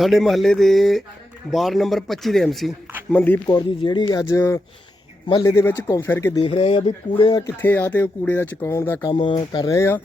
ਸਾਡੇ ਮਹੱਲੇ ਦੇ ਵਾਰਡ ਨੰਬਰ 25 ਦੇ ਐਮਸੀ ਮਨਦੀਪ ਕੌਰ ਜੀ ਜਿਹੜੀ ਅੱਜ ਮਹੱਲੇ ਦੇ ਵਿੱਚ ਘੁੰਮ ਫਿਰ ਕੇ ਦੇਖ ਰਹੇ ਆ ਵੀ ਕੂੜੇ ਆ ਕਿੱਥੇ ਆ ਤੇ ਉਹ ਕੂੜੇ ਦਾ ਚੁਕਾਉਣ ਦਾ ਕੰਮ ਕਰ ਰਹੇ ਆ।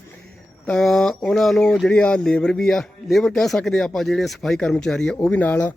ਤਾਂ ਉਹਨਾਂ ਨੂੰ ਜਿਹੜੀ ਆ ਲੇਬਰ ਵੀ ਆ ਲੇਬਰ ਕਹਿ ਸਕਦੇ ਆਪਾਂ ਜਿਹੜੇ ਸਫ਼ਾਈ ਕਰਮਚਾਰੀ ਆ ਉਹ ਵੀ ਨਾਲ ਆ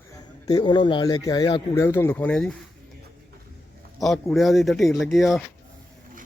ਤੇ ਉਹਨਾਂ ਨੂੰ ਨਾਲ ਲੈ ਕੇ ਆਏ ਆ। ਕੂੜਾ ਵੀ ਤੁਹਾਨੂੰ ਦਿਖਾਉਂਦੇ ਆ ਜੀ। ਆ ਕੂੜਿਆਂ ਦੇ ਇੱਧਰ ਢੇਰ ਲੱਗੇ ਆ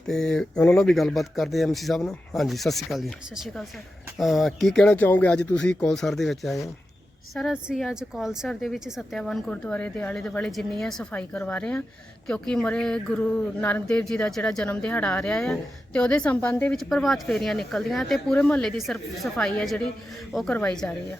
ਤੇ ਉਹਨਾਂ ਨਾਲ ਵੀ ਗੱਲਬਾਤ ਕਰਦੇ ਐਮਸੀ ਸਾਹਿਬ ਨਾਲ। ਹਾਂਜੀ ਸਤਿ ਸ਼੍ਰੀ ਅਕਾਲ ਜੀ। ਸਤਿ ਸ਼੍ਰੀ ਅਕਾਲ ਸਰ। ਕੀ ਕਹਿਣਾ ਚਾਹੋਗੇ? ਅੱਜ ਤੁਸੀਂ ਕੌਲਸਰ ਦੇ ਵਿੱਚ ਆਏ ਹੋ। ਸਰ ਅਸੀਂ ਅੱਜ ਕੌਲਸਰ ਦੇ ਵਿੱਚ ਸਤਿਆਵਨ ਗੁਰਦੁਆਰੇ ਦੇ ਆਲੇ ਦੁਆਲੇ ਜਿੰਨੀ ਹੈ ਸਫ਼ਾਈ ਕਰਵਾ ਰਹੇ ਹਾਂ ਕਿਉਂਕਿ ਮਰੇ ਗੁਰੂ ਨਾਨਕ ਦੇਵ ਜੀ ਦਾ ਜਿਹੜਾ ਜਨਮ ਦਿਹਾੜਾ ਆ ਰਿਹਾ ਹੈ ਤੇ ਉਹਦੇ ਸੰਬੰਧ ਦੇ ਵਿੱਚ ਪ੍ਰਭਾਤ ਫੇਰੀਆਂ ਨਿਕਲਦੀਆਂ ਤੇ ਪੂਰੇ ਮੁਹੱਲੇ ਦੀ ਸਰ- ਸਫ਼ਾਈ ਹੈ ਜਿਹੜੀ ਉਹ ਕਰਵਾਈ ਜਾ ਰਹੀ ਹੈ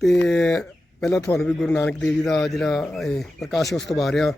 ਤੇ ਪਹਿਲਾਂ ਤੁਹਾਨੂੰ ਵੀ ਗੁਰੂ ਨਾਨਕ ਦੇਵ ਜੀ ਦਾ ਜਿਹੜਾ ਇਹ ਪ੍ਰਕਾਸ਼ ਉਤਸਵ ਆ ਰਿਹਾ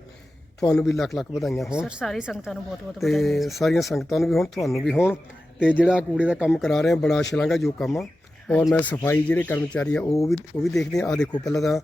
ਤੁਹਾਨੂੰ ਵੀ ਲੱਖ ਲੱਖ ਵਧਾਈਆਂ ਹੋਣ। ਸਰ ਸਾਰੀ ਸੰਗਤਾਂ ਨੂੰ ਬਹੁਤ ਬਹੁਤ ਵਧਾਈਆਂ। ਤੇ ਸਾਰੀਆਂ ਸੰਗਤਾਂ ਨੂੰ ਵੀ ਹੋਣ ਤੁਹਾਨੂੰ ਵੀ ਹੋਣ ਤੇ ਜਿਹੜਾ ਕੂੜੇ ਦਾ ਕੰਮ ਕਰਾ ਰਹੇ ਆ ਬੜਾ ਜੋ ਕੰਮ ਆ। ਔਰ ਮੈਂ ਸਫ਼ਾਈ ਜਿਹੜੇ ਕਰਮਚਾਰੀ ਆ, ਉਹ ਵੀ ਉਹ ਵੀ ਦੇਖਦੇ ਆ। ਆ ਦੇਖੋ, ਪਹਿਲਾਂ ਤਾਂ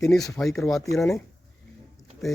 ਕਿੰਨੀ ਸਫ਼ਾਈ ਕਰਵਾਤੀ ਇਹਨਾਂ ਨੇ। ਤੇ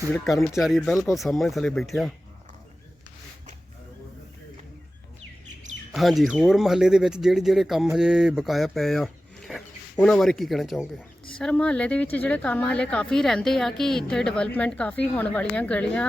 ਜਿਹੜੇ ਕਰਮਚਾਰੀ ਬਿਲਕੁਲ ਸਾਹਮਣੇ ਥੱਲੇ ਬੈਠੇ ਆ। ਹਾਂਜੀ, ਹੋਰ ਮਹੱਲੇ ਦੇ ਵਿੱਚ ਜਿਹੜੇ ਜਿਹੜੇ ਕੰਮ ਹਜੇ ਬਕਾਇਆ ਪਏ ਆ ਉਹਨਾਂ ਬਾਰੇ ਕੀ ਕਹਿਣਾ ਚਾਹੋਗੇ? ਸਰ, ਮੁਹੱਲੇ ਦੇ ਵਿੱਚ ਜਿਹੜੇ ਕੰਮ ਹਲੇ ਕਾਫੀ ਰਹਿੰਦੇ ਆ ਕਿ ਇੱਥੇ ਡਿਵੈਲਪਮੈਂਟ ਕਾਫੀ ਹੋਣ ਵਾਲੀਆਂ ਗਲੀਆਂ,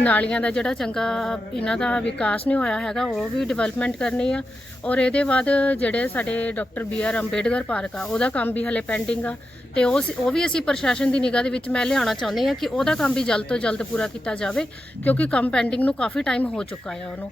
ਨਾਲੀਆਂ ਦਾ ਜਿਹੜਾ ਚੰਗਾ ਇਹਨਾਂ ਦਾ ਵਿਕਾਸ ਨਹੀਂ ਹੋਇਆ ਹੈਗਾ, ਉਹ ਵੀ ਡਿਵੈਲਪਮੈਂਟ ਕਰਨੀ ਆ। ਔਰ ਇਹਦੇ ਬਾਅਦ ਜਿਹੜੇ ਸਾਡੇ doctor B R Ambedkar park ਆ, ਉਹਦਾ ਕੰਮ ਵੀ ਹਲੇ ਪੈਂਡਿੰਗ ਆ। ਤੇ ਉਹ ਉਹ ਵੀ ਅਸੀਂ ਪ੍ਰਸ਼ਾਸਨ ਦੀ ਨਿਗਾਹ ਦੇ ਵਿੱਚ ਮੈਂ ਲਿਆਉਣਾ ਚਾਹੁੰਦੀ ਆ ਕਿ ਉਹਦਾ ਕੰਮ ਵੀ ਜਲਦ ਤੋਂ ਜਲਦ ਪੂਰਾ ਕੀਤਾ ਜਾਵੇ, ਕਿਉਂਕਿ ਕੰਮ ਪੈਂਡਿੰਗ ਨੂੰ ਕਾਫੀ ਟਾਈਮ ਹੋ ਚੁੱਕਾ ਆ ਉਹਨੂੰ।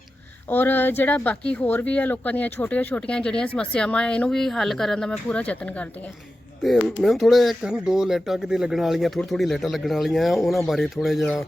ਔਰ ਜਿਹੜਾ ਬਾਕੀ ਹੋਰ ਵੀ ਆ ਲੋਕਾਂ ਦੀਆਂ ਛੋਟੀਆਂ ਛੋਟੀਆਂ ਜਿਹੜੀਆਂ ਸਮੱਸਿਆਵਾਂ ਆ ਇਹਨੂੰ ਵੀ ਹੱਲ ਕਰਨ ਦਾ ਮੈਂ ਪੂਰਾ ਯਤਨ ਕਰਦੀ ਆ ਤੇ ਮੈਮ ਥੋੜੇ ਇੱਕ ਹਨ ਦੋ ਲਾਈਟਾਂ ਕਿਤੇ ਲੱਗਣ ਵਾਲੀਆਂ ਥੋੜੀ ਥੋੜੀ ਲਾਈਟਾਂ ਲੱਗਣ ਵਾਲੀਆਂ ਆ ਉਹਨਾਂ ਬਾਰੇ ਥੋੜਾ ਜਿਹਾ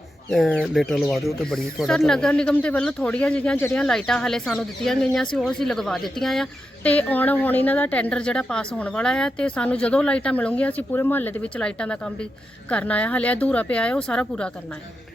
ਲਾਈਟਾਂ ਲਵਾ ਦਿਓ ਤੇ ਬੜੀ ਤੁਹਾਡਾ ਸਰ ਨਗਰ ਨਿਗਮ ਦੇ ਵੱਲੋਂ ਥੋੜੀਆਂ ਜਿਹੀਆਂ ਜਿਹੜੀਆਂ ਲਾਈਟਾਂ ਹਲੇ ਸਾਨੂੰ ਦਿੱਤੀਆਂ ਗਈਆਂ ਸੀ ਉਹ ਅਸੀਂ ਲਗਵਾ ਦਿੱਤੀਆਂ ਆ ਤੇ ਆਉਣ ਹੁਣ ਇਹਨਾਂ ਦਾ ਟੈਂਡਰ ਜਿਹੜਾ ਪਾਸ ਹੋਣ ਵਾਲਾ ਆ ਤੇ ਸਾਨੂੰ ਜਦੋਂ ਲਾਈਟਾਂ ਮਿਲਣਗੀਆਂ ਅਸੀਂ ਪੂਰੇ ਮੁਹੱਲੇ ਦੇ ਵਿੱਚ ਲਾਈਟਾਂ ਦਾ ਕੰਮ ਵੀ ਕਰਨਾ ਆ ਹਲੇ ਅਧੂਰਾ ਪਿਆ ਹੈ ਉਹ ਸਾਰਾ ਪੂਰਾ ਕਰਨਾ ਹੈ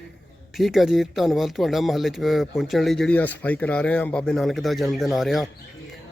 ਠੀਕ ਹੈ ਜੀ ਧੰਨਵਾਦ ਤੁਹਾਡਾ ਮਹੱਲੇ 'ਚ ਪਹੁੰਚਣ ਲਈ ਜਿਹੜੀ ਆ ਸਫ਼ਾਈ ਕਰਾ ਰਹੇ ਆ। ਬਾਬੇ ਨਾਨਕ ਦਾ ਜਨਮ ਦਿਨ ਆ ਰਿਹਾ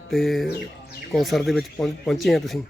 ਤੇ ਕੌਂਸਰ ਦੇ ਵਿੱਚ ਪਹੁੰਚ- ਪਹੁੰਚੇ ਆ ਤੁਸੀਂ।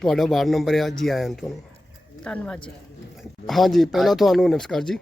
ਤੁਹਾਡਾ ਵਾਰਡ ਨੰਬਰ ਆ ਜੀ ਆਇਆਂ ਨੂੰ ਤੁਹਾਨੂੰ। ਧੰਨਵਾਦ ਜੀ। ਹਾਂਜੀ ਪਹਿਲਾਂ ਤੁਹਾਨੂੰ ਨਮਸਕਾਰ ਜੀ।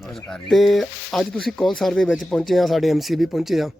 ਨਮਸਕਾਰ ਜੀ। ਤੇ ਅੱਜ ਤੁਸੀਂ ਕੌਂਸਰ ਦੇ ਵਿੱਚ ਪਹੁੰਚੇ ਆ ਸਾਡੇ ਐਮਸੀ ਵੀ ਪਹੁੰਚੇ ਆ।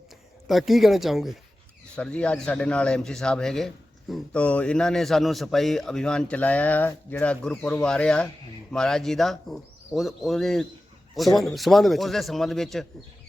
ਤਾਂ ਕੀ ਕਹਿਣਾ ਚਾਹੋਗੇ? ਸਰ ਜੀ ਅੱਜ ਸਾਡੇ ਨਾਲ ਐਮਸੀ ਸਾਹਿਬ ਹੈਗੇ। ਤੋ ਇਹਨਾਂ ਨੇ ਸਾਨੂੰ ਸਫ਼ਾਈ ਅਭਿਆਨ ਚਲਾਇਆ ਜਿਹੜਾ ਗੁਰਪੁਰਬ ਆ ਰਿਹਾ ਮਹਾਰਾਜ ਜੀ ਦਾ ਉਹ- ਉਹਦੇ ਉਸ- ਸਬੰਧ ਸਬੰਧ ਵਿੱਚ? ਉਸ ਦੇ ਸੰਬੰਧ ਵਿੱਚ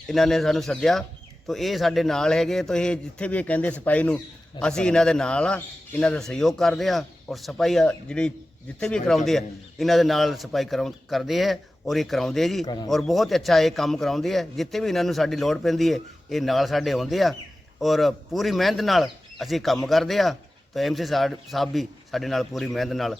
ਇਹਨਾਂ ਨੇ ਸਾਨੂੰ ਸੱਦਿਆ ਤੋ ਇਹ ਸਾਡੇ ਨਾਲ ਹੈਗੇ ਤੋ ਇਹ ਜਿੱਥੇ ਵੀ ਇਹ ਕਹਿੰਦੇ ਸਫ਼ਾਈ ਨੂੰ ਅਸੀਂ ਇਹਨਾਂ ਦੇ ਨਾਲ ਆ ਇਹਨਾਂ ਦਾ ਸਹਿਯੋਗ ਕਰਦੇ ਆ ਔਰ ਸਫ਼ਾਈ ਆ ਜਿਹੜੀ ਜਿੱਥੇ ਵੀ ਕਰਾਉਂਦੇ ਆ ਇਹਨਾਂ ਦੇ ਨਾਲ ਸਫ਼ਾਈ ਕਰਾਉਂ ਕਰਦੇ ਆ ਔਰ ਇਹ ਕਰਾਉਂਦੇ ਜੀ ਔਰ ਬਹੁਤ ਅੱਛਾ ਇਹ ਕੰਮ ਕਰਾਉਂਦੇ ਆ ਜਿੱਥੇ ਵੀ ਇਹਨਾਂ ਨੂੰ ਸਾਡੀ ਲੋੜ ਪੈਂਦੀ ਹੈ ਇਹ ਨਾਲ ਸਾਡੇ ਆਉਂਦੇ ਆ ਔਰ ਪੂਰੀ ਮਿਹਨਤ ਨਾਲ ਅਸੀਂ ਕੰਮ ਕਰਦੇ ਆ ਤਾਂ ਐਮਸੀ ਸਾਹਿਬ ਵੀ ਸਾਡੇ ਨਾਲ ਪੂਰੀ ਮਿਹਨਤ ਨਾਲ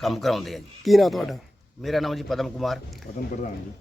ਕੰਮ ਕਰਾਉਂਦੇ ਆ ਜੀ। ਕੀ ਨਾਂ ਤੁਹਾਡਾ? ਮੇਰਾ ਨਾਮ ਜੀ ਪਦਮ ਕੁਮਾਰ। ਪਦਮ ਜੀ।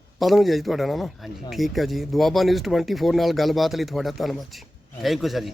ਤੁਹਾਡਾ ਨਾਮ ਨਾ। ਹਾਂਜੀ। ਠੀਕ ਹੈ ਜੀ। ਦੁਆਬਾ ਨਿਊਜ਼ 24 ਨਾਲ ਗੱਲਬਾਤ ਲਈ ਤੁਹਾਡਾ ਧੰਨਵਾਦ ਜੀ। ਥੈਂਕ ਯੂ ਸਰ ਜੀ।